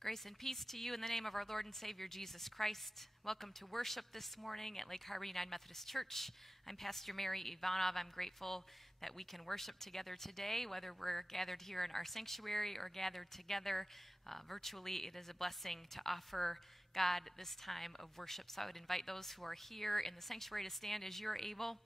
Grace and peace to you in the name of our Lord and Savior Jesus Christ. Welcome to worship this morning at Lake Harbor United Methodist Church. I'm Pastor Mary Ivanov. I'm grateful that we can worship together today, whether we're gathered here in our sanctuary or gathered together uh, virtually. It is a blessing to offer God this time of worship. So I would invite those who are here in the sanctuary to stand as you're able,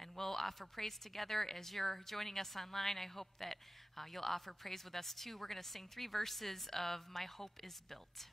and we'll offer praise together as you're joining us online. I hope that uh, you'll offer praise with us too. We're going to sing three verses of My Hope is Built.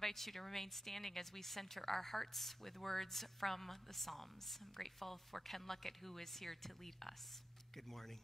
Invite you to remain standing as we center our hearts with words from the Psalms. I'm grateful for Ken Luckett, who is here to lead us. Good morning.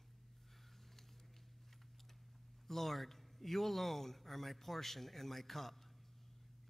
Lord, you alone are my portion and my cup.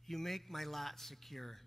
You make my lot secure.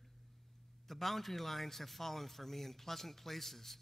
The boundary lines have fallen for me in pleasant places.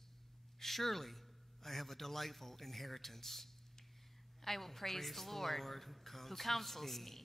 Surely I have a delightful inheritance. I will praise, praise the, Lord, the Lord who counsels, who counsels me. me.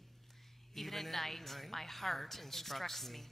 Even, at, night, my heart instructs me.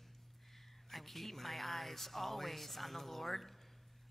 I keep my eyes always on the Lord.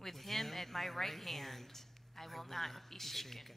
With him at my right hand, I will not be shaken.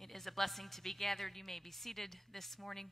It is a blessing to be gathered. You may be seated this morning.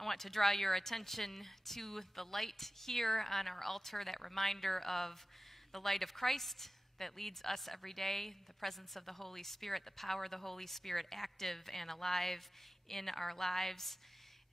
I want to draw your attention to the light here on our altar, that reminder of the light of Christ that leads us every day, the presence of the Holy Spirit, the power of the Holy Spirit active and alive in our lives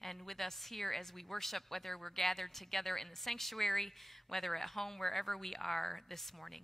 and with us here as we worship, whether we're gathered together in the sanctuary, whether at home, wherever we are this morning.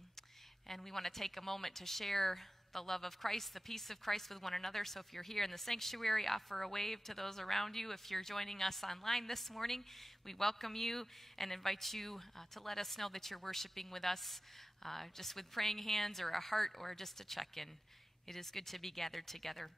And we want to take a moment to share the love of Christ, the peace of Christ with one another. So if you're here in the sanctuary, offer a wave to those around you. If you're joining us online this morning, we welcome you and invite you uh, to let us know that you're worshiping with us, uh, just with praying hands or a heart or just a check in. It is good to be gathered together.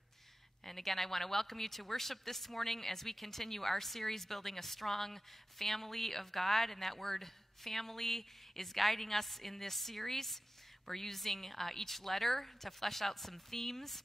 And again, I want to welcome you to worship this morning as we continue our series, Building a Strong Family of God. And that word family is guiding us in this series. We're using uh, each letter to flesh out some themes.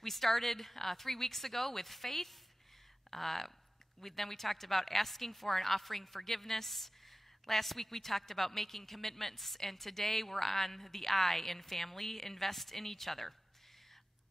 We started uh, three weeks ago with faith. Uh, we, then we talked about asking for and offering forgiveness. Last week we talked about making commitments, and today we're on the I in family invest in each other.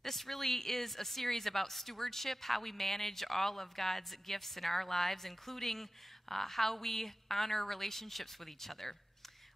This really is a series about stewardship, how we manage all of God's gifts in our lives, including uh, how we honor relationships with each other.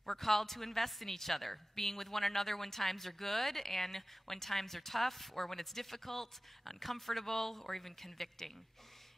We're called to invest in each other, being with one another when times are good and when times are tough or when it's difficult, uncomfortable, or even convicting.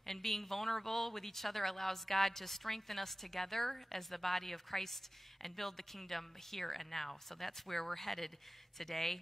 And being vulnerable with each other allows God to strengthen us together as the body of Christ and build the kingdom here and now. So that's where we're headed today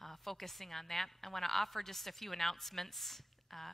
uh, focusing on that. I want to offer just a few announcements. Uh,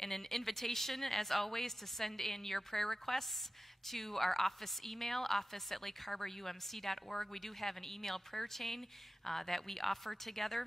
and an invitation, as always, to send in your prayer requests to our office email, office at lakeharborumc.org. We do have an email prayer chain uh, that we offer together.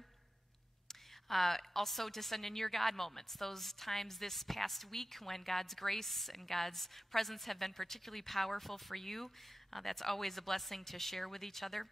Uh, also, to send in your God moments, those times this past week when God's grace and God's presence have been particularly powerful for you. Uh, that's always a blessing to share with each other.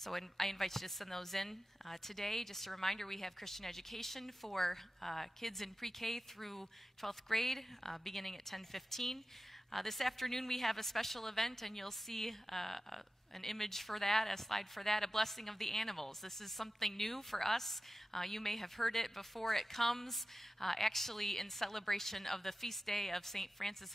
So I invite you to send those in uh, today. Just a reminder, we have Christian education for uh, kids in pre-K through 12th grade, uh, beginning at 10:15. Uh, this afternoon we have a special event, and you'll see uh, an image for that, a slide for that, a blessing of the animals. This is something new for us. Uh, you may have heard it before it comes, actually in celebration of the feast day of St. Francis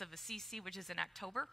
of Assisi, which is in October.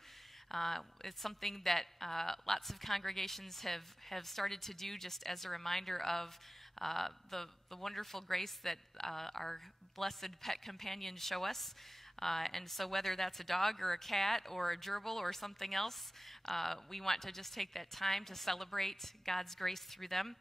Uh, it's something that uh, lots of congregations have, have started to do just as a reminder of uh, the, the wonderful grace that uh, our blessed pet companions show us. Uh, and so, whether that's a dog or a cat or a gerbil or something else, uh, we want to just take that time to celebrate God's grace through them.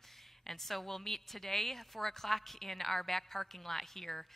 And so, we'll meet today, 4 o'clock, in our back parking lot here,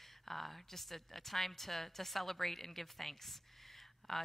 just a, a, time to, to celebrate and give thanks.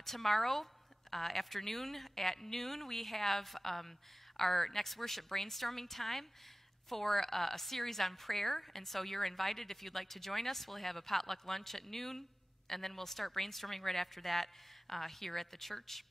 tomorrow, uh, afternoon. At noon, we have um, our next worship brainstorming time for uh, a series on prayer. And so you're invited if you'd like to join us. We'll have a potluck lunch at noon, and then we'll start brainstorming right after that uh, here at the church.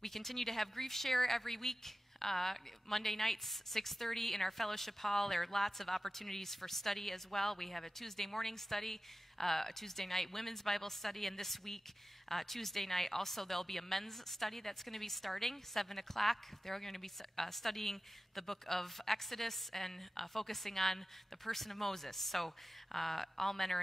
We continue to have grief share every week. Uh, Monday nights, 6:30 in our fellowship hall. There are lots of opportunities for study as well. We have a Tuesday morning study, uh, Tuesday night women's Bible study, and this week uh, Tuesday night, also, there'll be a men's study that's going to be starting, 7 o'clock. They're going to be uh, studying the book of Exodus and uh, focusing on the person of Moses. So, uh, all men are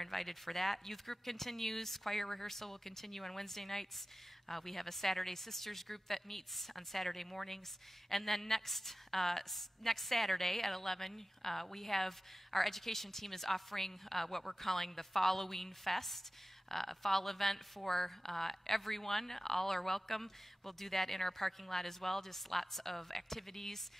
invited for that. Youth group continues, choir rehearsal will continue on Wednesday nights. Uh, we have a Saturday Sisters group that meets on Saturday mornings. And then next, uh, next Saturday at 11, we have our education team is offering what we're calling the Following Fest uh, fall event for uh, everyone. All are welcome. We'll do that in our parking lot as well, just lots of activities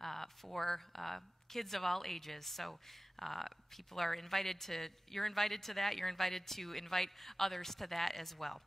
uh, for uh, kids of all ages. So uh, people are invited to, you're invited to that. You're invited to invite others to that as well.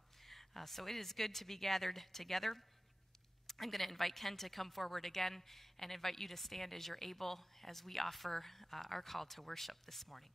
Uh, so it is good to be gathered together. I'm going to invite Ken to come forward again and invite you to stand as you're able as we offer our call to worship this morning.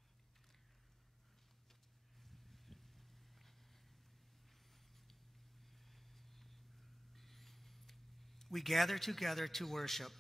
We gather together to worship,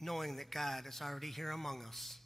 knowing that God is already here among us.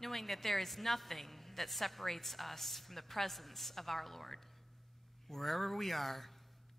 Knowing that there is nothing that separates us from the presence of our Lord. Wherever we are,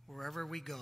wherever we go,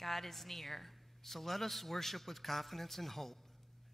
God is near. So let us worship with confidence and hope,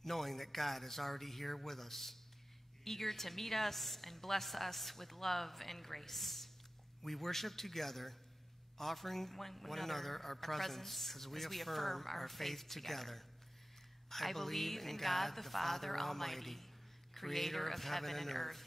knowing that God is already here with us. Eager to meet us and bless us with love and grace. We worship together offering one, one another, our, presence, as we, as we affirm, affirm our faith together. together. I believe in God the Father Almighty, creator of heaven and earth.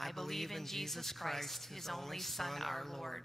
I believe in Jesus Christ, his only Son, our Lord,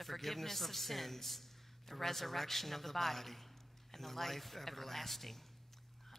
the forgiveness of sins, the resurrection of the body, and the life everlasting.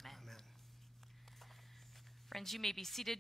Amen. Amen. Friends, you may be seated.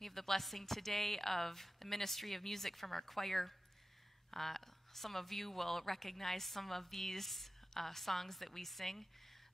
We have the blessing today of the ministry of music from our choir. Uh, some of you will recognize some of these uh, songs that we sing.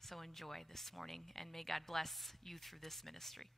So enjoy this morning, and may God bless you through this ministry.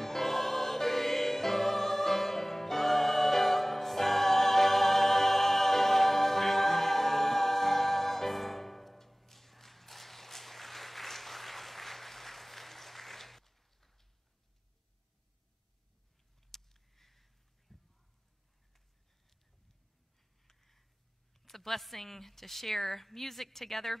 Blessing to share music together.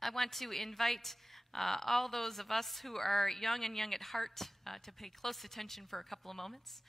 I want to invite uh, all those of us who are young and young at heart uh, to pay close attention for a couple of moments.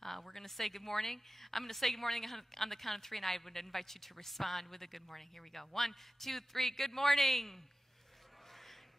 Uh, we're going to say good morning. I'm going to say good morning on the count of three, and I would invite you to respond with a good morning. Here we go. One, two, three. Good morning.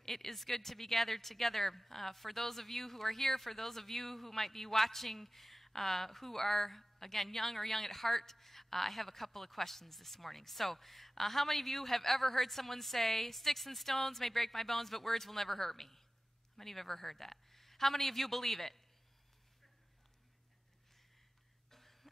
It is good to be gathered together. Uh, for those of you who are here, for those of you who might be watching, uh, who are, again, young or young at heart, uh, I have a couple of questions this morning. So, uh, how many of you have ever heard someone say, Sticks and stones may break my bones, but words will never hurt me? How many of you have ever heard that? How many of you believe it?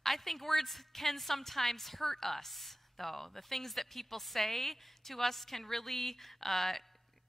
I think words can sometimes hurt us, though. The things that people say to us can really, uh,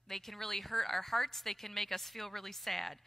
they can really hurt our hearts. They can make us feel really sad.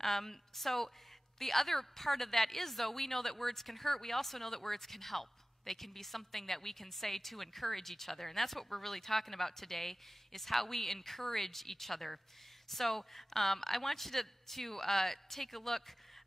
Um, so the other part of that is, though, we know that words can hurt. We also know that words can help. They can be something that we can say to encourage each other. And that's what we're really talking about today, is how we encourage each other. So um, I want you to, to uh, take a look.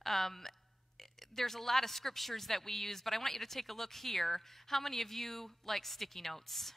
Um, there's a lot of scriptures that we use, but I want you to take a look here. How many of you like sticky notes?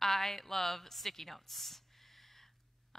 I love sticky notes.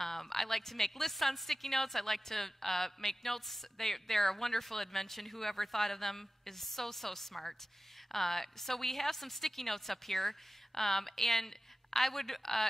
Um, I like to make lists on sticky notes. I like to uh, make notes. They, they're a wonderful invention. Whoever thought of them is so, so smart. Uh, so we have some sticky notes up here, um, and I would uh,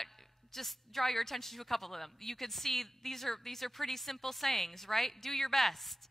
just draw your attention to a couple of them. You could see these are these are pretty simple sayings, right? Do your best.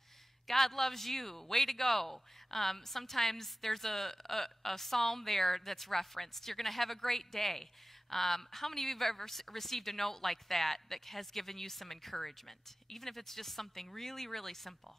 God loves you. Way to go. Um, sometimes there's a, a, a, psalm there that's referenced. You're going to have a great day. Um, how many of you have ever received a note like that that has given you some encouragement, even if it's just something really, really simple?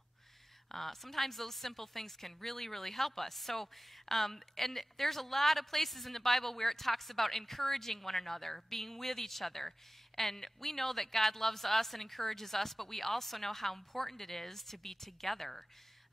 Uh, sometimes those simple things can really, really help us. So, um, and there's a lot of places in the Bible where it talks about encouraging one another, being with each other. And we know that God loves us and encourages us, but we also know how important it is to be together,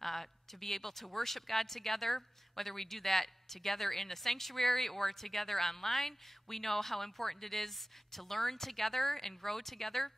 uh, to be able to worship God together, whether we do that together in the sanctuary or together online. We know how important it is to learn together and grow together.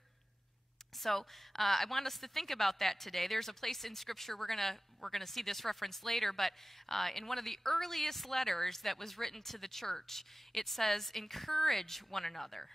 So uh, I want us to think about that today. There's a place in Scripture we're gonna we're gonna see this reference later, but uh, in one of the earliest letters that was written to the church, it says, "Encourage one another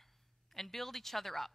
and build each other up."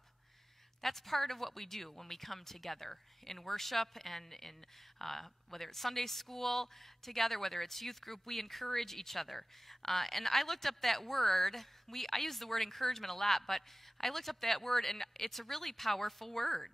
That's part of what we do when we come together in worship and in uh, whether it's Sunday school together, whether it's youth group, we encourage each other. Uh, and I looked up that word. We I use the word encouragement a lot, but I looked up that word, and it's a really powerful word.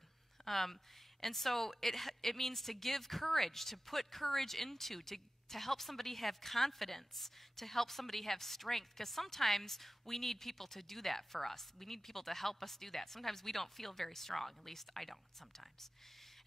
Um, and so it it means to give courage, to put courage into, to to help somebody have confidence, to help somebody have strength, because sometimes we need people to do that for us. We need people to help us do that. Sometimes we don't feel very strong, at least I don't sometimes.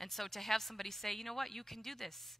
And so to have somebody say, you know what, you can do this.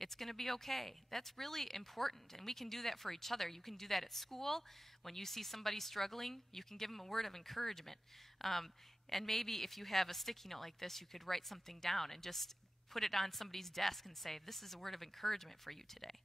It's going to be okay. That's really important. And we can do that for each other. You can do that at school. When you see somebody struggling, you can give them a word of encouragement. Um, and maybe if you have a sticky note like this, you could write something down and just put it on somebody's desk and say, This is a word of encouragement for you today.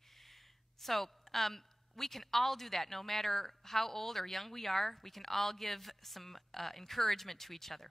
So um, we can all do that, no matter how old or young we are. We can all give some uh, encouragement to each other.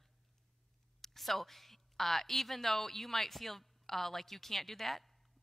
So uh, even though you might feel uh, like you can't do that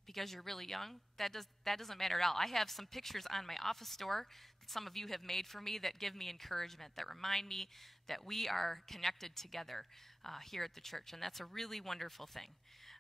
because you're really young, that, does, that doesn't matter at all. I have some pictures on my office door that some of you have made for me that give me encouragement, that remind me that we are connected together uh, here at the church. And that's a really wonderful thing.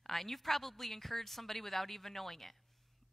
Uh, and you've probably encouraged somebody without even knowing it.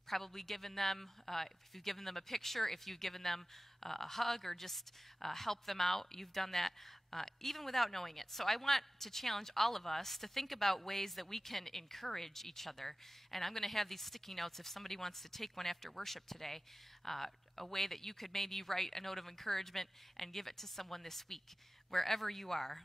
Probably given them, uh, if you've given them a picture, if you've given them uh, a hug or just uh, help them out, you've done that uh, even without knowing it. So I want to challenge all of us to think about ways that we can encourage each other. And I'm going to have these sticky notes if somebody wants to take one after worship today, uh, a way that you could maybe write a note of encouragement and give it to someone this week, wherever you are,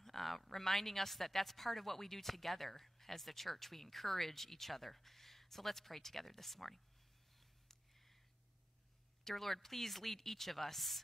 reminding us that that's part of what we do together as the church. We encourage each other. So let's pray together this morning. Dear Lord, please lead each of us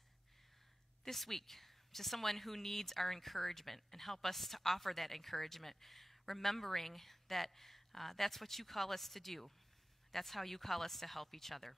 this week to someone who needs our encouragement and help us to offer that encouragement, remembering that uh, that's what you call us to do. That's how you call us to help each other.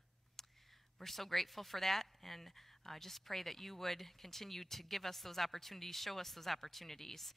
We're so grateful for that, and uh, just pray that you would continue to give us those opportunities, show us those opportunities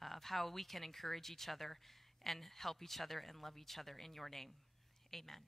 uh, of how we can encourage each other and help each other and love each other in your name. Amen.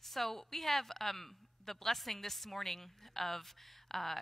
So we have um, the blessing this morning of, uh,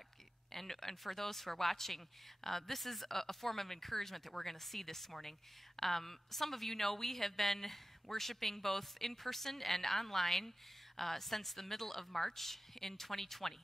and, and for those who are watching, uh, this is a, a, form of encouragement that we're going to see this morning. Um, some of you know we have been worshiping both in person and online uh, since the middle of March in 2020.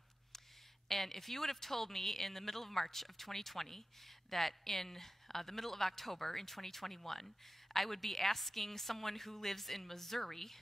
And if you would have told me in the middle of March of 2020 that in uh, the middle of October in 2021, I would be asking someone who lives in Missouri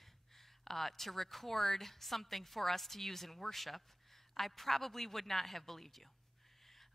uh, to record something for us to use in worship, I probably would not have believed you.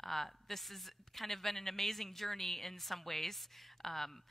Uh, this has kind of been an amazing journey in some ways, um,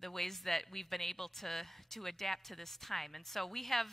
the ways that we've been able to, to adapt to this time. And so we have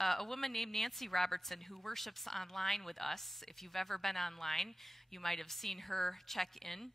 uh, a woman named Nancy Robertson who worships online with us. If you've ever been online, you might have seen her check in.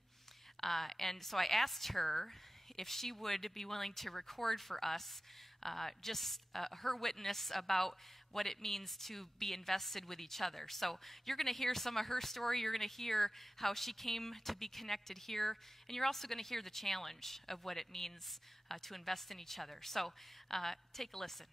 Uh, and so I asked her if she would be willing to record for us uh, just uh, her witness about what it means to be invested with each other. So you're going to hear some of her story. You're going to hear how she came to be connected here. And you're also going to hear the challenge of what it means uh, to invest in each other. So uh, take a listen.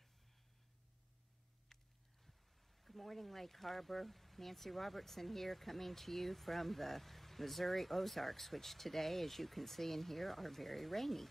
Good morning, Lake Harbor. Nancy Robertson here, coming to you from the Missouri Ozarks, which today, as you can see and hear, are very rainy.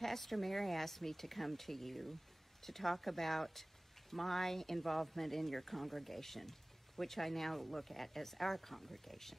Pastor Mary asked me to come to you to talk about my involvement in your congregation, which I now look at as our congregation.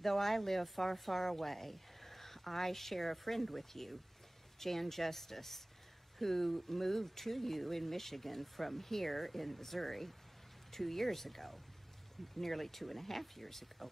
Though I live far, far away, I share a friend with you, Jan Justice, who moved to you in Michigan from here in Missouri two years ago, nearly two and a half years ago.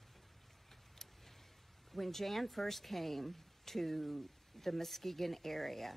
When Jan first came to the Muskegon area,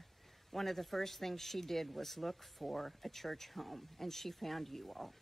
one of the first things she did was look for a church home, and she found you all.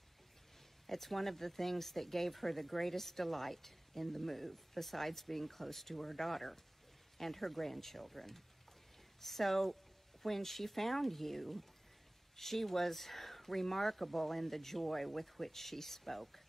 It's one of the things that gave her the greatest delight in the move, besides being close to her daughter and her grandchildren. So when she found you, she was remarkable in the joy with which she spoke.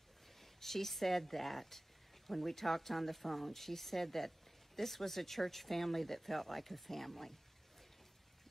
She said that when we talked on the phone, she said that this was a church family that felt like a family.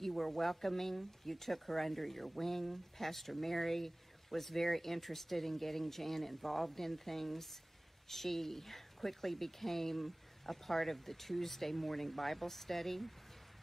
You were welcoming, you took her under your wing. Pastor Mary was very interested in getting Jan involved in things. She quickly became a part of the Tuesday morning Bible study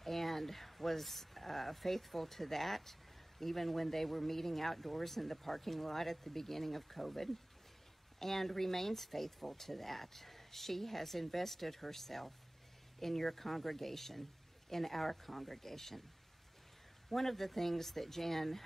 and was uh, faithful to that, even when they were meeting outdoors in the parking lot at the beginning of COVID, and remains faithful to that. She has invested herself in your congregation, in our congregation. One of the things that Jan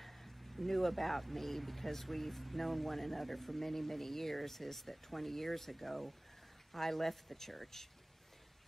knew about me, because we've known one another for many, many years, is that 20 years ago, I left the church.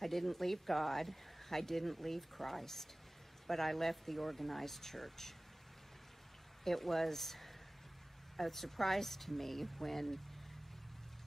I didn't leave God, I didn't leave Christ, but I left the organized church. It was a surprise to me when,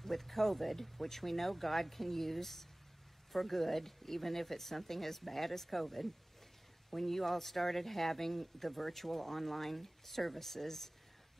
with COVID, which we know God can use for good, even if it's something as bad as COVID, when you all started having the virtual online services,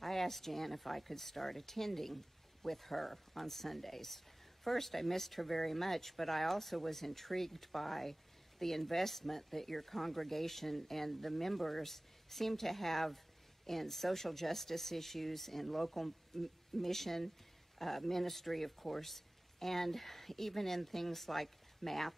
I asked Jan if I could start attending with her on Sundays. First, I missed her very much, but I also was intrigued by the investment that your congregation and the members seem to have in social justice issues, in local mission, uh, ministry, of course, and even in things like map.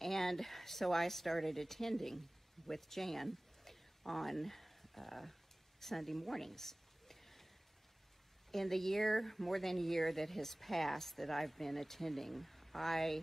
And so I started attending with Jan on uh, Sunday mornings. In the year, more than a year that has passed that I've been attending, I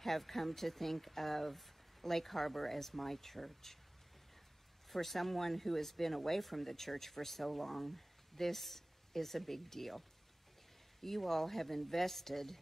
have come to think of Lake Harbor as my church. For someone who has been away from the church for so long, this is a big deal. You all have invested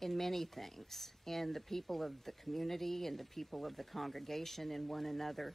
in many things, in the people of the community and the people of the congregation in one another.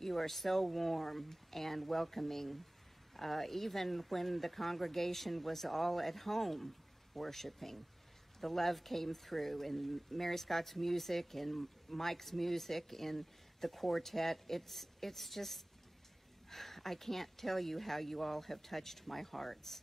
You are so warm and welcoming, uh, even when the congregation was all at home worshiping. The love came through in Mary Scott's music and Mike's music in the quartet. It's it's just I can't tell you how you all have touched my hearts.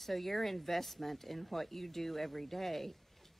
So your investment in what you do every day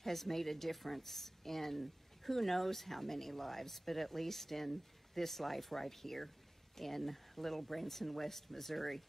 has made a difference in who knows how many lives, but at least in this life right here in Little Branson, West Missouri.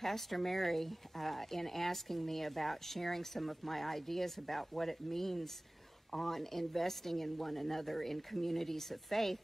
Pastor Mary, uh, in asking me about sharing some of my ideas about what it means on investing in one another in communities of faith,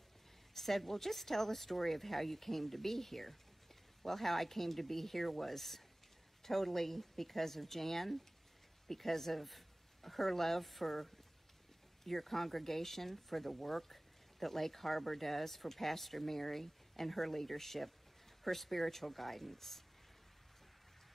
said, Well, just tell the story of how you came to be here. Well, how I came to be here was totally because of Jan, because of her love for your congregation, for the work that Lake Harbor does, for Pastor Mary and her leadership, her spiritual guidance.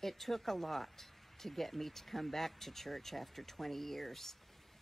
It took a lot to get me to come back to church after 20 years.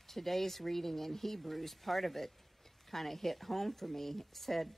Today's reading in Hebrews, part of it kind of hit home for me. It said,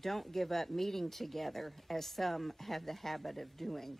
Don't give up meeting together as some have the habit of doing.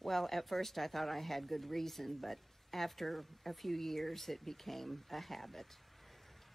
Well, at first I thought I had good reason, but after a few years it became a habit.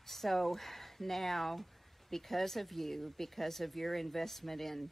So now, because of you, because of your investment in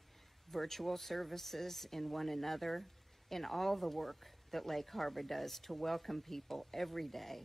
virtual services, in one another, in all the work that Lake Harbor does to welcome people every day,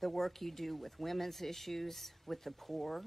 the work you do with women's issues, with the poor,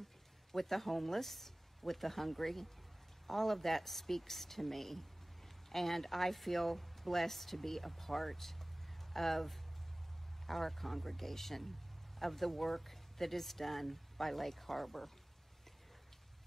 with the homeless, with the hungry, all of that speaks to me. And I feel blessed to be a part of our congregation, of the work that is done by Lake Harbor.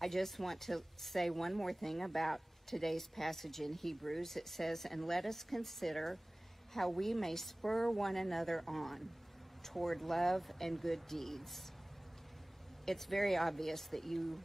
I just want to say one more thing about today's passage in Hebrews. It says, And let us consider how we may spur one another on toward love and good deeds. It's very obvious that you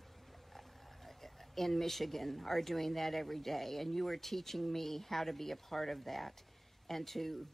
in Michigan are doing that every day, and you are teaching me how to be a part of that and to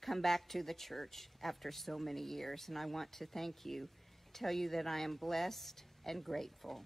come back to the church after so many years. And I want to thank you, tell you that I am blessed and grateful,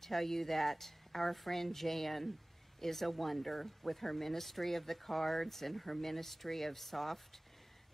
tell you that our friend Jan is a wonder with her ministry of the cards and her ministry of soft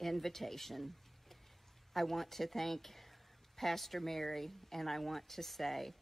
invitation. I want to thank Pastor Mary, and I want to say,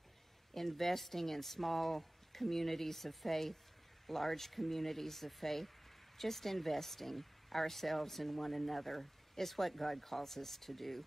investing in small communities of faith, large communities of faith, just investing ourselves in one another is what God calls us to do.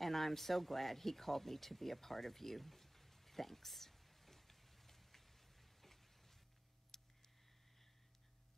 And I'm so glad He called me to be a part of you. Thanks.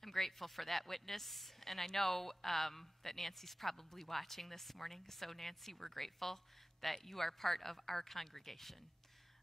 I'm grateful for that witness, and I know um, that Nancy's probably watching this morning. So, Nancy, we're grateful that you are part of our congregation.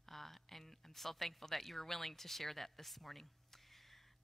Uh, and I'm so thankful that you were willing to share that this morning.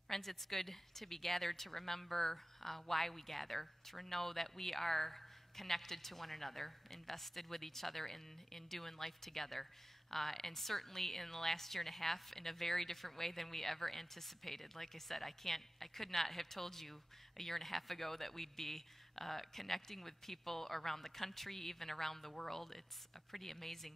Friends, it's good to be gathered to remember uh, why we gather, to know that we are connected to one another, invested with each other in, in doing life together. Uh, and certainly in the last year and a half, in a very different way than we ever anticipated. Like I said, I can't, I could not have told you a year and a half ago that we'd be uh, connecting with people around the country, even around the world. It's a pretty amazing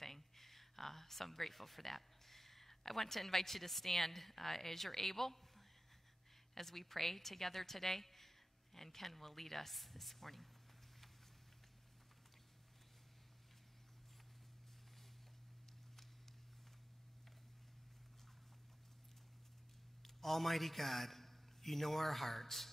thing. Uh, so I'm grateful for that. I want to invite you to stand uh, as you're able as we pray together today, and Ken will lead us this morning. Almighty God, you know our hearts.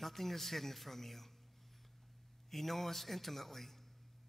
Nothing is hidden from you. You know us intimately,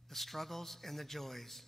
the struggles and the joys.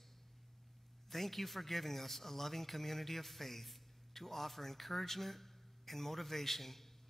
Thank you for giving us a loving community of faith to offer encouragement and motivation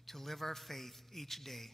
to live our faith each day.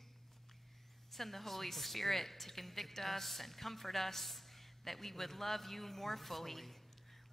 Send the Holy Spirit to convict us and comfort us that we would love you more fully,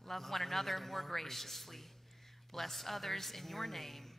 love one another more graciously, bless others in your name,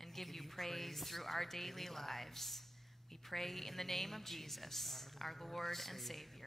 and give you praise through our daily lives. We pray in the name of Jesus, our Lord and Savior.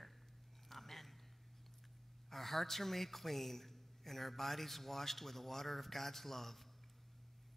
Our hearts are made clean and our bodies washed with the water of God's love.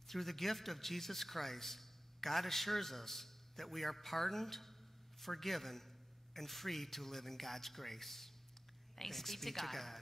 Through the gift of Jesus Christ, God assures us that we are pardoned, forgiven, and free to live in God's grace. Thanks, Thanks be, be, to, God. To God.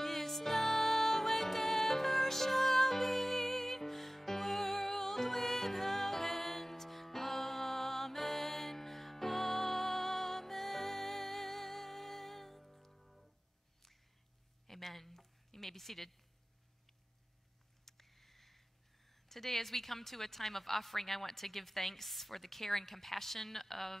As we come to a time of offering, I want to give thanks for the care and compassion of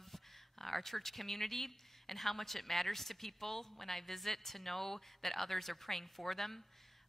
uh, our church community and how much it matters to people when I visit to know that others are praying for them.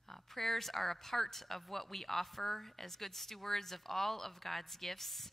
Uh, prayers are a part of what we offer as good stewards of all of God's gifts.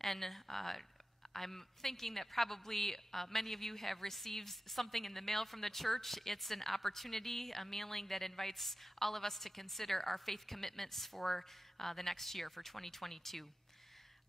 And uh, I'm thinking that probably uh, many of you have received something in the mail from the church. It's an opportunity, a mailing that invites all of us to consider our faith commitments for uh, the next year, for 2022.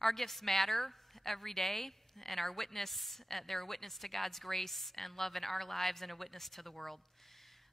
Our gifts matter every day, and our witness, uh, they're a witness to God's grace and love in our lives and a witness to the world.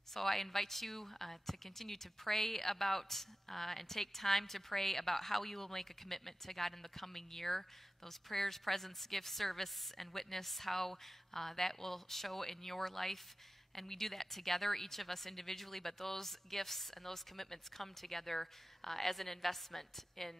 So I invite you uh, to continue to pray about uh, and take time to pray about how you will make a commitment to God in the coming year. Those prayers, presence, gifts, service, and witness, how uh, that will show in your life. And we do that together, each of us individually, but those gifts and those commitments come together uh, as an investment in,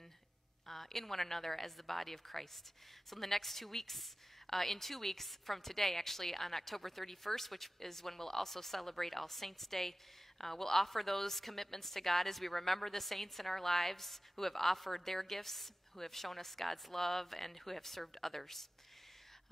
uh, in one another as the body of Christ. So in the next two weeks, uh, in two weeks from today, actually, on October 31st, which is when we'll also celebrate All Saints' Day. Uh, we'll offer those commitments to God as we remember the saints in our lives who have offered their gifts, who have shown us God's love, and who have served others.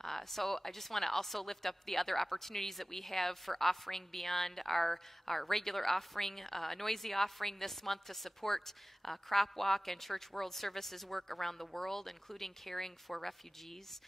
Uh, so I just want to also lift up the other opportunities that we have for offering beyond our, our regular offering, uh, a noisy offering this month to support uh, Crop Walk and Church World Services work around the world, including caring for refugees.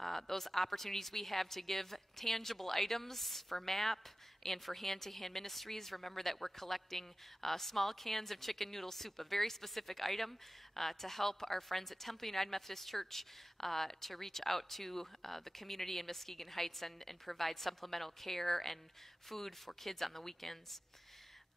Uh, those opportunities we have to give tangible items for MAP and for hand to hand ministries. Remember that we're collecting uh, small cans of chicken noodle soup, a very specific item uh, to help our friends at Temple United Methodist Church uh, to reach out to uh, the community in Muskegon Heights and, and provide supplemental care and food for kids on the weekends.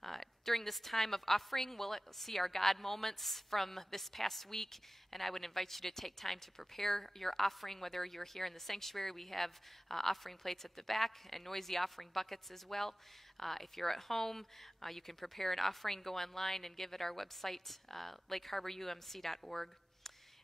Uh, during this time of offering, we'll see our God moments from this past week, and I would invite you to take time to prepare your offering, whether you're here in the sanctuary. We have uh, offering plates at the back and noisy offering buckets as well. Uh, if you're at home, uh, you can prepare an offering, go online, and give it our website, uh, lakeharborumc.org.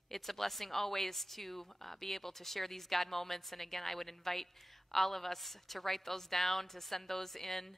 It's a blessing always to be able to share these God moments, and again, I would invite all of us to write those down, to send those in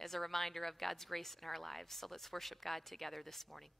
as a reminder of God's grace in our lives. So let's worship God together this morning.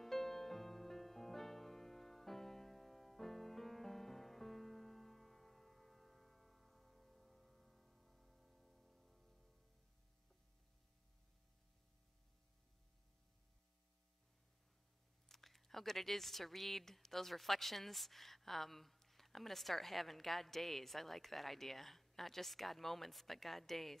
How good it is to read those reflections. Um, I'm going to start having God days. I like that idea. Not just God moments, but God days.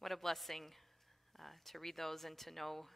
What a blessing uh, to read those and to know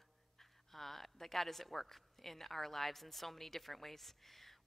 uh, that God is at work in our lives in so many different ways.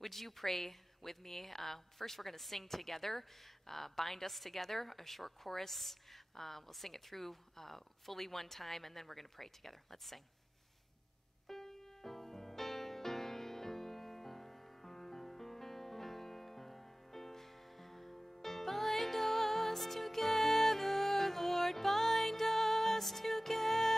Would you pray with me? Uh, first, we're going to sing together, uh, Bind Us Together, a short chorus. Uh, we'll sing it through uh, fully one time, and then we're going to pray together. Let's sing.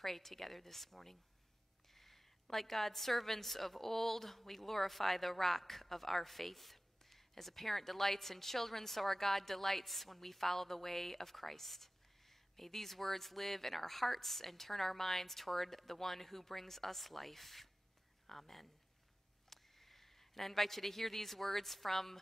Pray together this morning. Like God's servants of old, we glorify the rock of our faith. As a parent delights in children, so our God delights when we follow the way of Christ. May these words live in our hearts and turn our minds toward the one who brings us life. Amen. And I invite you to hear these words from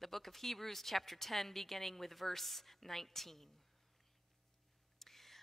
the book of Hebrews, chapter 10, beginning with verse 19.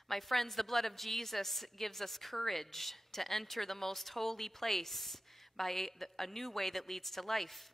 My friends, the blood of Jesus gives us courage to enter the most holy place by a new way that leads to life.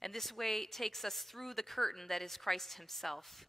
And this way takes us through the curtain that is Christ Himself.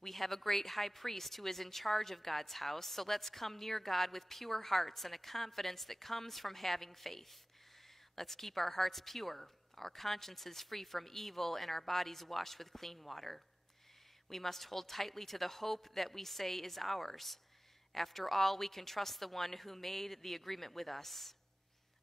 We have a great high priest who is in charge of God's house, so let's come near God with pure hearts and a confidence that comes from having faith. Let's keep our hearts pure, our consciences free from evil, and our bodies washed with clean water. We must hold tightly to the hope that we say is ours. After all, we can trust the one who made the agreement with us.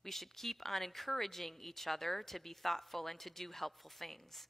We should keep on encouraging each other to be thoughtful and to do helpful things.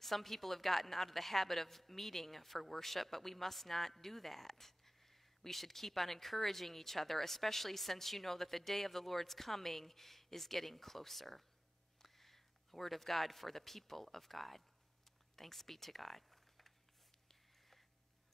Some people have gotten out of the habit of meeting for worship, but we must not do that. We should keep on encouraging each other, especially since you know that the day of the Lord's coming is getting closer. The word of God for the people of God. Thanks be to God.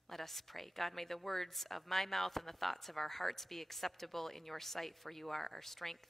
Let us pray. God, may the words of my mouth and the thoughts of our hearts be acceptable in your sight, for you are our strength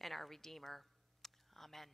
and our Redeemer. Amen.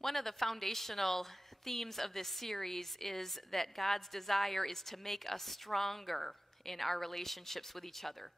One of the foundational themes of this series is that God's desire is to make us stronger in our relationships with each other,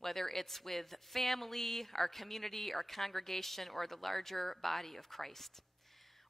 whether it's with family, our community, our congregation, or the larger body of Christ.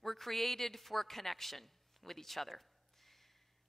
We're created for connection with each other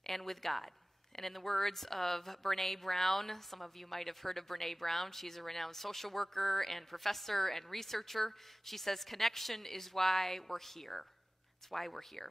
and with God. And in the words of Brene Brown, some of you might have heard of Brene Brown. She's a renowned social worker and professor and researcher. She says, Connection is why we're here. It's why we're here.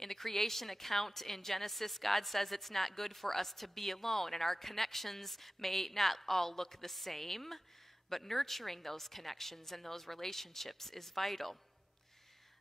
In the creation account in Genesis, God says it's not good for us to be alone, and our connections may not all look the same, but nurturing those connections and those relationships is vital.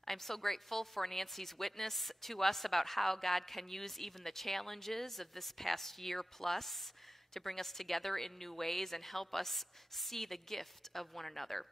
I'm so grateful for Nancy's witness to us about how God can use even the challenges of this past year plus to bring us together in new ways and help us see the gift of one another.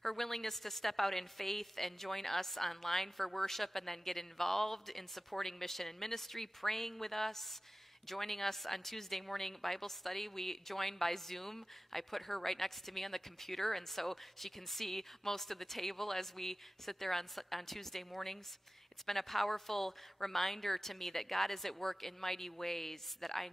Her willingness to step out in faith and join us online for worship and then get involved in supporting mission and ministry, praying with us, joining us on Tuesday morning Bible study. We join by Zoom. I put her right next to me on the computer, and so she can see most of the table as we sit there on, on Tuesday mornings. It's been a powerful reminder to me that God is at work in mighty ways that I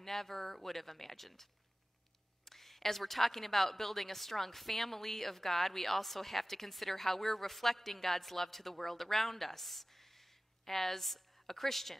never would have imagined. As we're talking about building a strong family of God, we also have to consider how we're reflecting God's love to the world around us. As a Christian,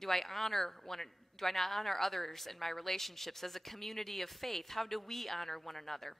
do I honor one do I not honor others in my relationships as a community of faith? How do we honor one another?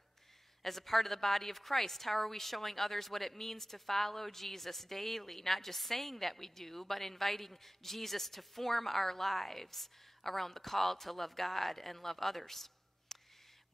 As a part of the body of Christ, how are we showing others what it means to follow Jesus daily? Not just saying that we do, but inviting Jesus to form our lives around the call to love God and love others.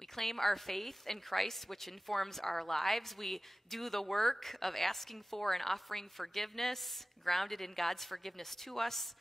We claim our faith in Christ, which informs our lives. We do the work of asking for and offering forgiveness, grounded in God's forgiveness to us.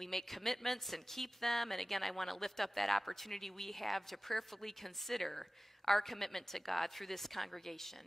We make commitments and keep them. And again, I want to lift up that opportunity we have to prayerfully consider our commitment to God through this congregation,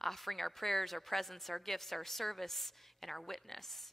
offering our prayers, our presence, our gifts, our service, and our witness.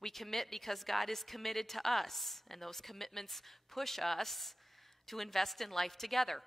We commit because God is committed to us, and those commitments push us to invest in life together.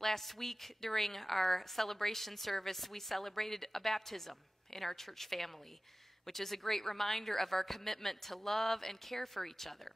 Last week, during our celebration service, we celebrated a baptism in our church family, which is a great reminder of our commitment to love and care for each other,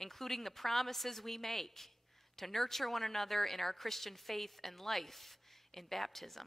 including the promises we make to nurture one another in our Christian faith and life in baptism.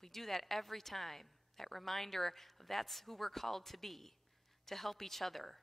We do that every time, that reminder of that's who we're called to be, to help each other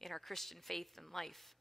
in our Christian faith and life.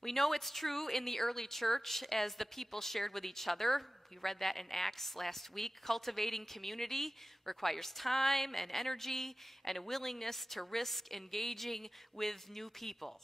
We know it's true in the early church as the people shared with each other. We read that in Acts last week. Cultivating community requires time and energy and a willingness to risk engaging with new people.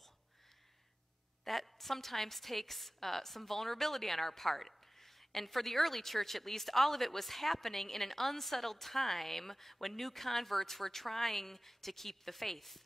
That sometimes takes uh, some vulnerability on our part. And for the early church, at least, all of it was happening in an unsettled time when new converts were trying to keep the faith.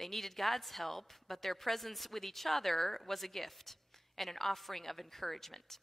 They needed God's help, but their presence with each other was a gift and an offering of encouragement.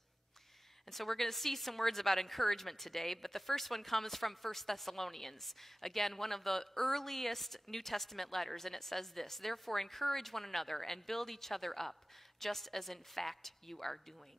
And so we're going to see some words about encouragement today, but the first one comes from 1 Thessalonians. Again, one of the earliest New Testament letters, and it says this Therefore, encourage one another and build each other up, just as in fact you are doing.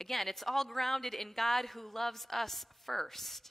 Again, it's all grounded in God who loves us first.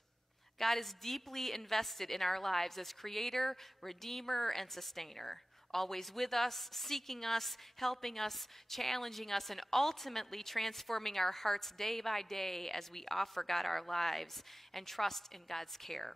God is deeply invested in our lives as creator, redeemer, and sustainer, always with us, seeking us, helping us, challenging us, and ultimately transforming our hearts day by day as we offer God our lives and trust in God's care.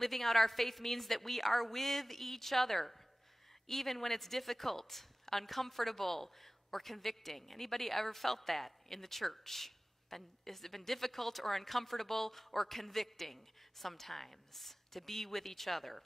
Living out our faith means that we are with each other, even when it's difficult, uncomfortable, or convicting. Anybody ever felt that in the church? Been, has it been difficult or uncomfortable or convicting sometimes to be with each other?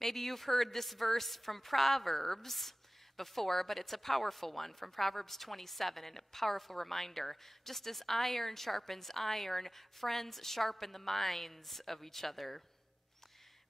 Maybe you've heard this verse from Proverbs before, but it's a powerful one from Proverbs 27 and a powerful reminder. Just as iron sharpens iron, friends sharpen the minds of each other.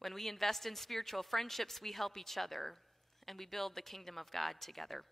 When we invest in spiritual friendships, we help each other and we build the kingdom of God together.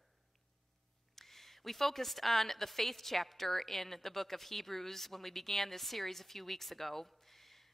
We focused on the faith chapter in the book of Hebrews when we began this series a few weeks ago.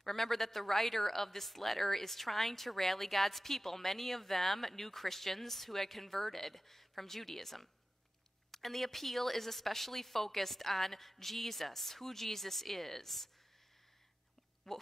Remember that the writer of this letter is trying to rally God's people, many of them new Christians who had converted from Judaism. And the appeal is especially focused on Jesus, who Jesus is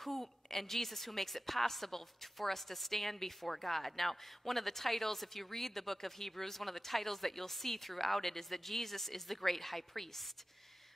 who and Jesus who makes it possible for us to stand before God. Now, one of the titles if you read the book of Hebrews, one of the titles that you'll see throughout it is that Jesus is the great high priest.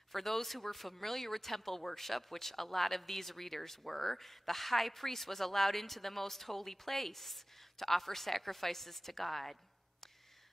For those who were familiar with temple worship, which a lot of these readers were, the high priest was allowed into the most holy place to offer sacrifices to God.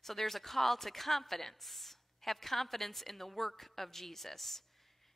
So there's a call to confidence. Have confidence in the work of Jesus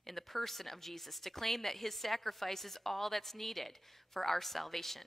in the person of Jesus to claim that his sacrifice is all that's needed for our salvation.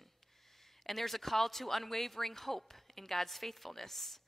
And there's a call to unwavering hope in God's faithfulness.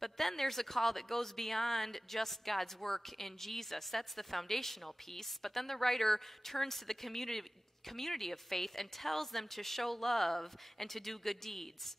But then there's a call that goes beyond just God's work in Jesus. That's the foundational piece. But then the writer turns to the community, community of faith and tells them to show love and to do good deeds,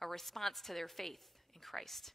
a response to their faith in Christ.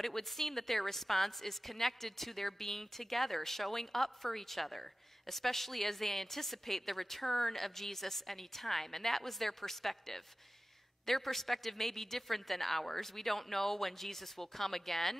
But it would seem that their response is connected to their being together, showing up for each other, especially as they anticipate the return of Jesus anytime. And that was their perspective. Their perspective may be different than ours. We don't know when Jesus will come again,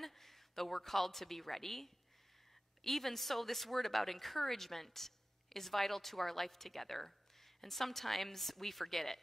though we're called to be ready. Even so, this word about encouragement is vital to our life together. And sometimes we forget it.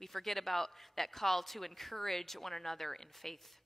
We forget about that call to encourage one another in faith.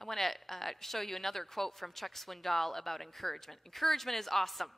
I want to uh, show you another quote from Chuck Swindoll about encouragement. Encouragement is awesome.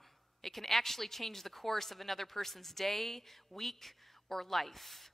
It can actually change the course of another person's day, week, or life.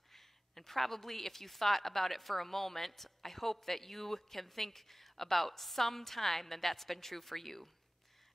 And probably if you thought about it for a moment, I hope that you can think about some time that that's been true for you.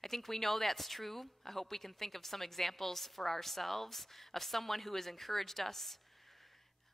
I think we know that's true. I hope we can think of some examples for ourselves of someone who has encouraged us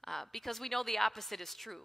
uh, because we know the opposite is true.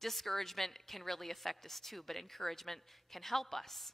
Discouragement can really affect us too, but encouragement can help us.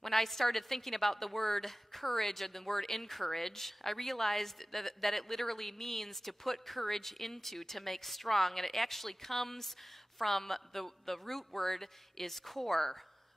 When I started thinking about the word courage or the word encourage, I realized that, that it literally means to put courage into, to make strong. And it actually comes from the, the root word is core,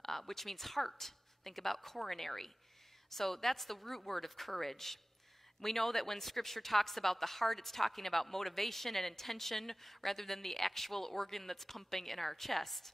uh, which means heart. Think about coronary. So that's the root word of courage. We know that when scripture talks about the heart, it's talking about motivation and intention rather than the actual organ that's pumping in our chest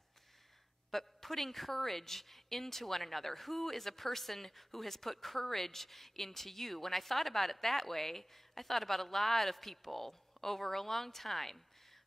but putting courage into one another. Who is a person who has put courage into you? When I thought about it that way, I thought about a lot of people over a long time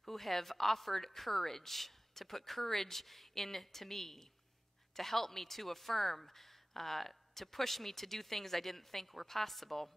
who have offered courage, to put courage into me, to help me, to affirm, uh, to push me to do things I didn't think were possible.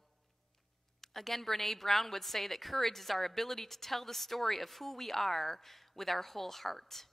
Again, Brene Brown would say that courage is our ability to tell the story of who we are with our whole heart.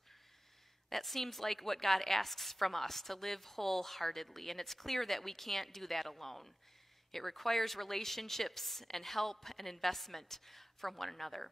That seems like what God asks from us to live wholeheartedly, and it's clear that we can't do that alone. It requires relationships and help and investment from one another.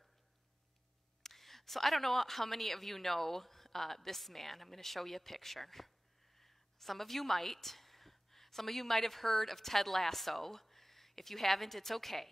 So I don't know how many of you know uh, this man. I'm going to show you a picture. Some of you might. Some of you might have heard of Ted Lasso. If you haven't, it's okay.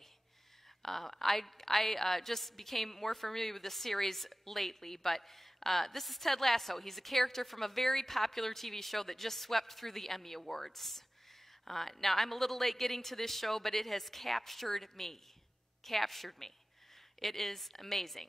Uh, I, I uh, just became more familiar with this series lately, but uh, this is Ted Lasso. He's a character from a very popular TV show that just swept through the Emmy Awards. Uh, now, I'm a little late getting to this show, but it has captured me. Captured me. It is amazing.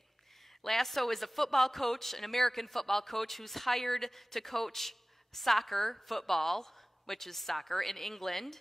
Lasso is a football coach, an American football coach, who's hired to coach soccer, football, which is soccer, in England,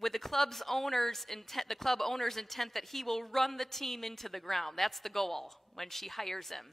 with the club's owners intent, the club owner's intent that he will run the team into the ground. That's the goal when she hires him.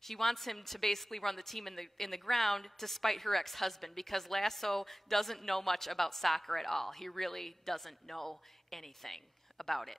She wants him to basically run the team in the, in the ground to spite her ex husband because Lasso doesn't know much about soccer at all. He really doesn't know anything about it.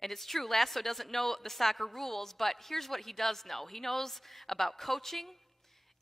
And it's true, Lasso doesn't know the soccer rules, but here's what he does know he knows about coaching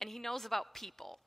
and he knows about people.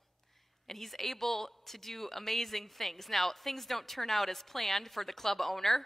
And he's able to do amazing things. Now, things don't turn out as planned for the club owner.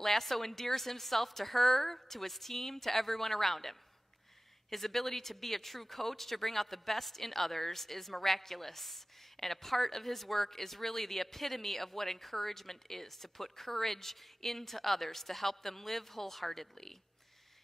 Lasso endears himself to her, to his team, to everyone around him. His ability to be a true coach, to bring out the best in others, is miraculous. And a part of his work is really the epitome of what encouragement is to put courage into others, to help them live wholeheartedly.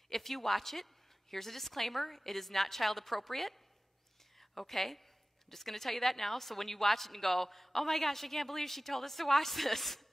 If you watch it, here's a disclaimer it is not child appropriate. Okay? I'm just going to tell you that now. So when you watch it and go, oh my gosh, I can't believe she told us to watch this.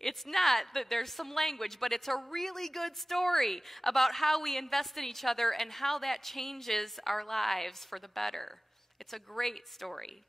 It's not that there's some language, but it's a really good story about how we invest in each other and how that changes our lives for the better. It's a great story.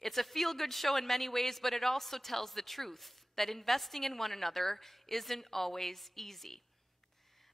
It's a feel good show in many ways, but it also tells the truth that investing in one another isn't always easy.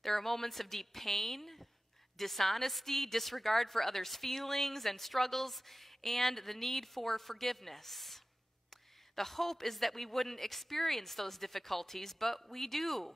There are moments of deep pain, dishonesty, disregard for others' feelings and struggles, and the need for forgiveness. The hope is that we wouldn't experience those difficulties, but we do.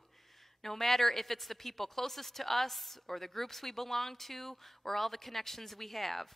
No matter if it's the people closest to us, or the groups we belong to, or all the connections we have.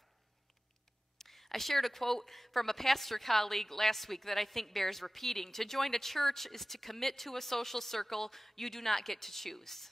I shared a quote from a pastor colleague last week that I think bears repeating. To join a church is to commit to a social circle you do not get to choose.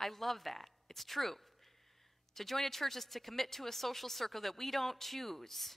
I love that. It's true. To join a church is to commit to a social circle that we don't choose.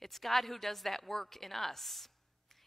It's God who does that work in us.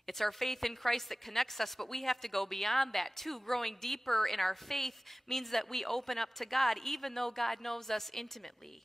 It's our faith in Christ that connects us, but we have to go beyond that too. Growing deeper in our faith means that we open up to God, even though God knows us intimately.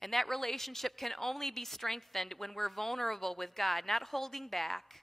And that relationship can only be strengthened when we're vulnerable with God, not holding back,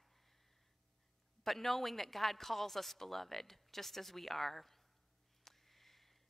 but knowing that God calls us beloved, just as we are.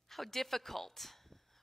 How difficult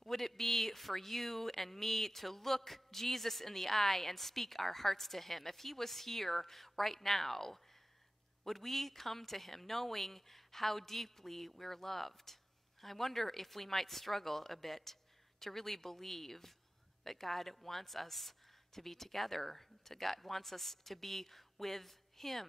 would it be for you and me to look Jesus in the eye and speak our hearts to him? If he was here right now, would we come to him knowing how deeply we're loved? I wonder if we might struggle a bit to really believe that God wants us to be together, to God wants us to be with him.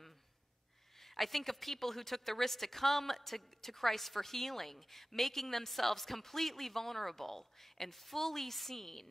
I think of people who took the risk to come to, to Christ for healing, making themselves completely vulnerable and fully seen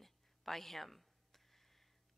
by Him.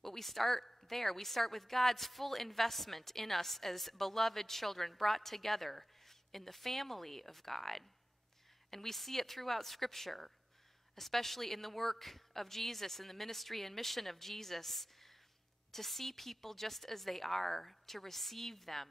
But we start there. We start with God's full investment in us as beloved children brought together in the family of God. And we see it throughout Scripture, especially in the work of Jesus, in the ministry and mission of Jesus, to see people just as they are, to receive them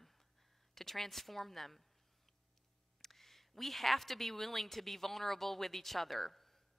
to transform them. We have to be willing to be vulnerable with each other,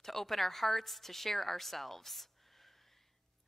to open our hearts, to share ourselves.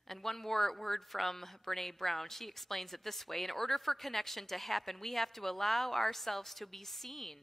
And one more word from Brene Brown. She explains it this way In order for connection to happen, we have to allow ourselves to be seen,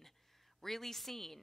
really seen.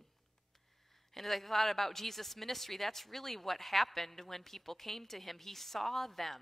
And as I thought about Jesus' ministry, that's really what happened when people came to him. He saw them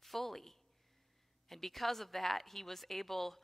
fully. And because of that, he was able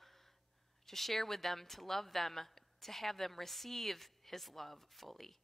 to share with them, to love them, to have them receive his love fully.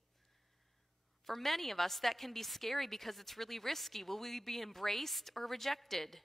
For many of us, that can be scary because it's really risky. Will we be embraced or rejected?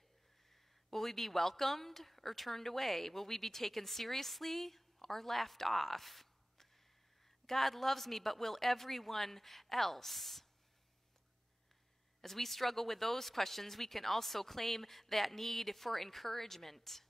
Will we be welcomed or turned away? Will we be taken seriously or laughed off? God loves me, but will everyone else? As we struggle with those questions, we can also claim that need for encouragement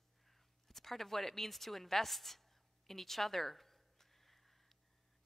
part of what it means to invest in each other,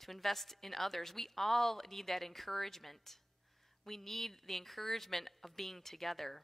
to invest in others. We all need that encouragement. We need the encouragement of being together.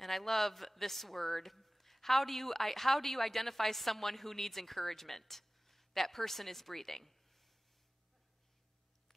And I love this word. How do you, how do you identify someone who needs encouragement? That person is breathing.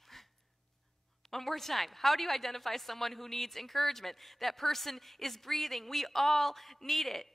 One more time. How do you identify someone who needs encouragement? That person is breathing. We all need it.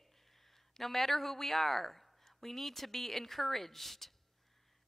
No matter who we are, we need to be encouraged.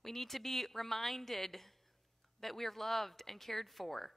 We need to be reminded that we are loved and cared for.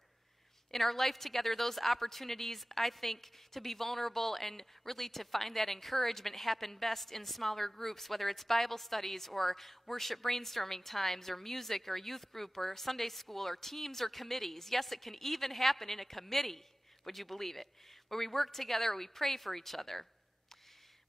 In our life together, those opportunities, I think, to be vulnerable and really to find that encouragement happen best in smaller groups, whether it's Bible studies or worship brainstorming times or music or youth group or Sunday school or teams or committees. Yes, it can even happen in a committee, would you believe it? Where we work together, we pray for each other.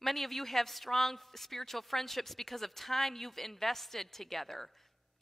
Many of you have strong spiritual friendships because of time you've invested together,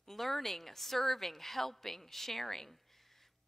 learning, serving, helping, sharing.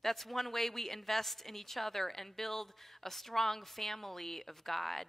That's one way we invest in each other and build a strong family of God.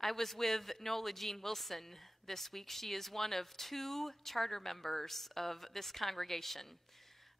I was with Nola Jean Wilson this week. She is one of two charter members of this congregation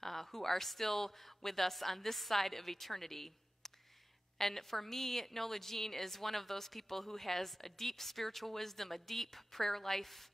uh, who are still with us on this side of eternity. And for me, Nola Jean is one of those people who has a deep spiritual wisdom, a deep prayer life,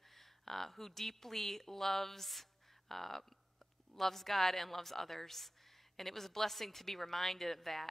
uh, who deeply loves, uh, loves God and loves others. And it was a blessing to be reminded of that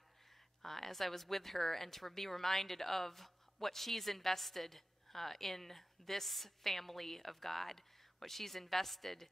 uh, as I was with her and to be reminded of what she's invested uh, in this family of God, what she's invested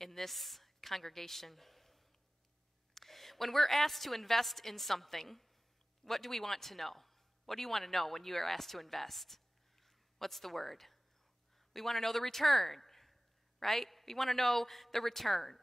in this congregation. When we're asked to invest in something, what do we want to know? What do you want to know when you are asked to invest? What's the word? We want to know the return, right? We want to know the return.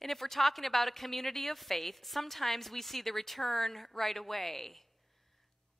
And if we're talking about a community of faith, sometimes we see the return right away,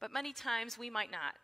but many times we might not.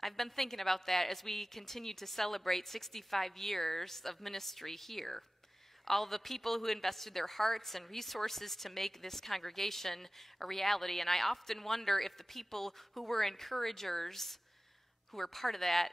I've been thinking about that as we continue to celebrate 65 years of ministry here all the people who invested their hearts and resources to make this congregation a reality. And I often wonder if the people who were encouragers, who were part of that,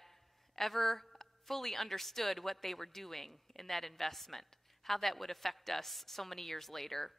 ever fully understood what they were doing in that investment, how that would affect us so many years later.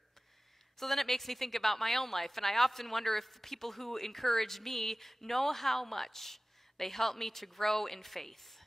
So then it makes me think about my own life, and I often wonder if the people who encouraged me know how much they helped me to grow in faith,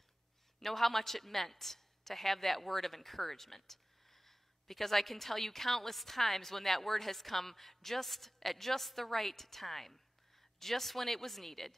know how much it meant to have that word of encouragement because I can tell you countless times when that word has come just at just the right time, just when it was needed.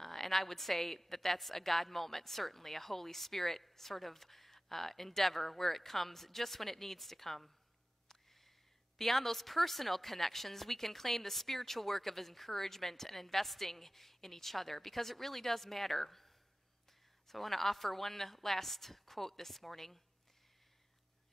Uh, and I would say that that's a God moment, certainly a Holy Spirit sort of uh, endeavor where it comes just when it needs to come. Beyond those personal connections, we can claim the spiritual work of encouragement and investing in each other because it really does matter. So I want to offer one last quote this morning.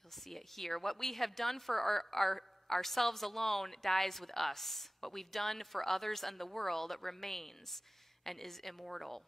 You'll see it here. What we have done for our, our, ourselves alone dies with us. What we've done for others and the world remains and is immortal.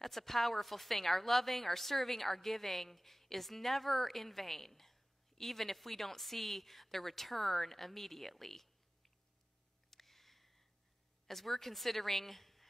That's a powerful thing. Our loving, our serving, our giving is never in vain, even if we don't see the return immediately. As we're considering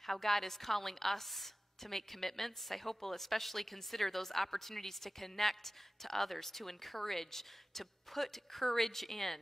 how God is calling us to make commitments, I hope we'll especially consider those opportunities to connect to others, to encourage, to put courage in,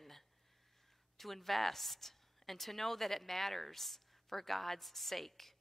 to invest, and to know that it matters for God's sake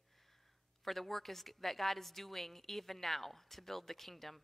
for the work is, that God is doing even now to build the kingdom.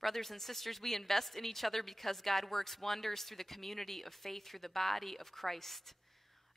Brothers and sisters, we invest in each other because God works wonders through the community of faith, through the body of Christ.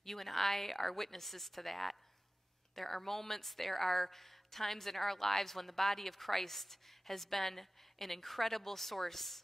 You and I are witnesses to that. There are moments, there are times in our lives when the body of Christ has been an incredible source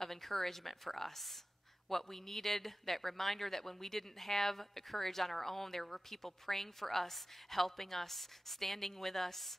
of encouragement for us what we needed, that reminder that when we didn't have the courage on our own, there were people praying for us, helping us, standing with us,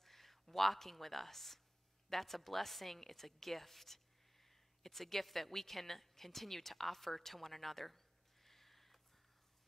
walking with us. That's a blessing, it's a gift. It's a gift that we can continue to offer to one another.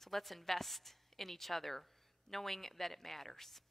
So let's invest in each other, knowing that it matters.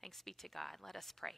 Thanks be to God. Let us pray.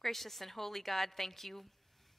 Gracious and holy God, thank you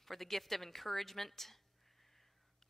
for the gift of encouragement,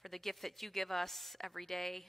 for the gift that you give us every day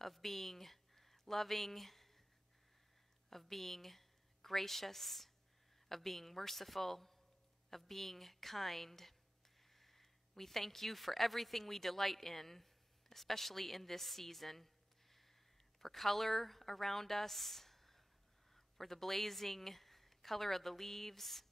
of being loving, of being gracious, of being merciful, of being kind. We thank you for everything we delight in, especially in this season, for color around us, for the blazing color of the leaves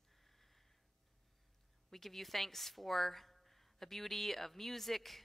we give you thanks for the beauty of music,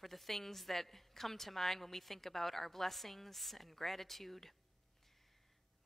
for the things that come to mind when we think about our blessings and gratitude.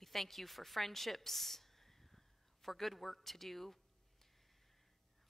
We thank you for friendships, for good work to do,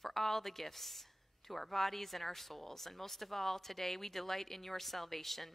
for all the gifts to our bodies and our souls. And most of all, today we delight in your salvation,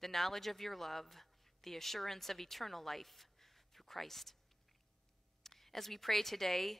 the knowledge of your love, the assurance of eternal life through Christ. As we pray today,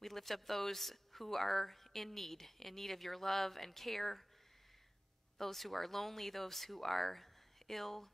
we lift up those who are in need, in need of your love and care, those who are lonely, those who are ill,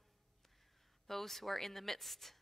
those who are in the midst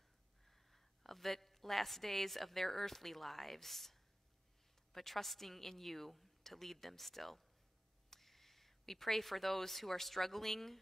of the last days of their earthly lives, but trusting in you to lead them still. We pray for those who are struggling,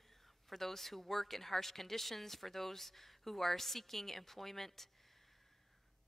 for those who work in harsh conditions, for those who are seeking employment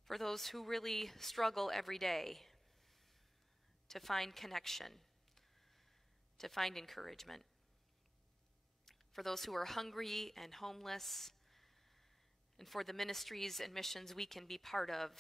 for those who really struggle every day to find connection, to find encouragement. For those who are hungry and homeless, and for the ministries and missions we can be part of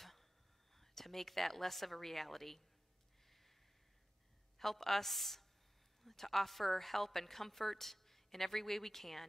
to make that less of a reality. Help us to offer help and comfort in every way we can,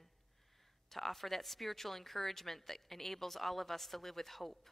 to offer that spiritual encouragement that enables all of us to live with hope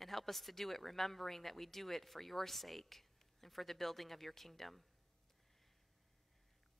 and help us to do it remembering that we do it for your sake and for the building of your kingdom.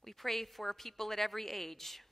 We pray for people at every age,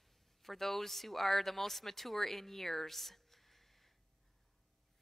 for those who are the most mature in years,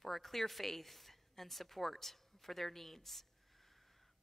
for a clear faith and support for their needs.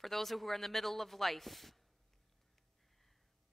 For those who are in the middle of life,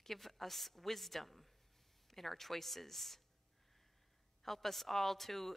give us wisdom in our choices. Help us all to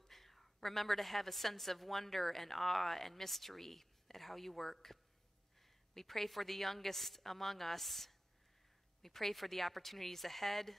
Remember to have a sense of wonder and awe and mystery at how you work. We pray for the youngest among us. We pray for the opportunities ahead.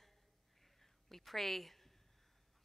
We pray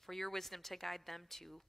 for your wisdom to guide them too.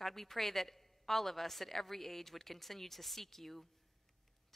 God, we pray that all of us at every age would continue to seek you,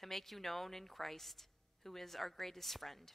to make you known in Christ, who is our greatest friend.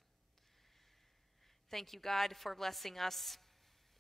Thank you, God, for blessing us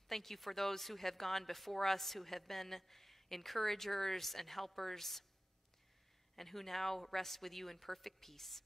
Thank you for those who have gone before us, who have been encouragers and helpers, and who now rest with you in perfect peace.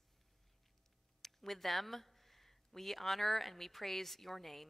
With them, we honor and we praise your name,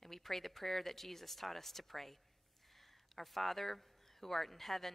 and we pray the prayer that Jesus taught us to pray. Our Father, who art in heaven,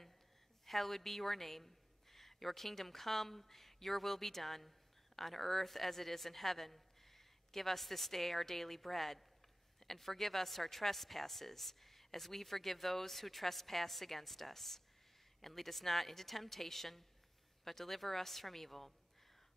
hallowed be your name. Your kingdom come, your will be done, on earth as it is in heaven. Give us this day our daily bread and forgive us our trespasses, as we forgive those who trespass against us. And lead us not into temptation, but deliver us from evil.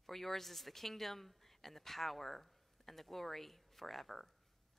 For yours is the kingdom, and the power, and the glory forever.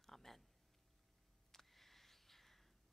Amen.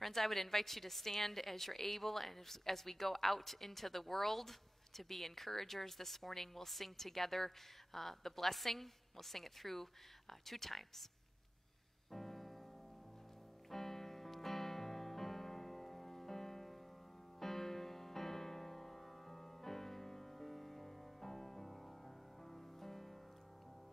Friends, I would invite you to stand as you're able and as, as we go out into the world to be encouragers this morning. We'll sing together uh, the blessing. We'll sing it through uh, two times.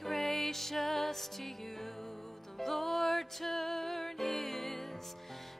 Gracious to you. The Lord turn his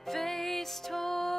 face toward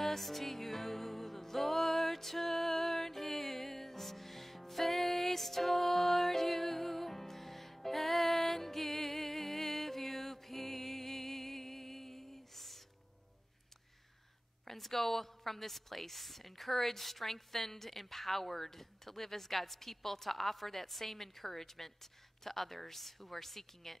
Friends, go from this place encouraged, strengthened, empowered to live as God's people, to offer that same encouragement to others who are seeking it.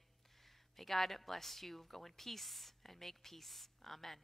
May God bless you. Go in peace and make peace. Amen.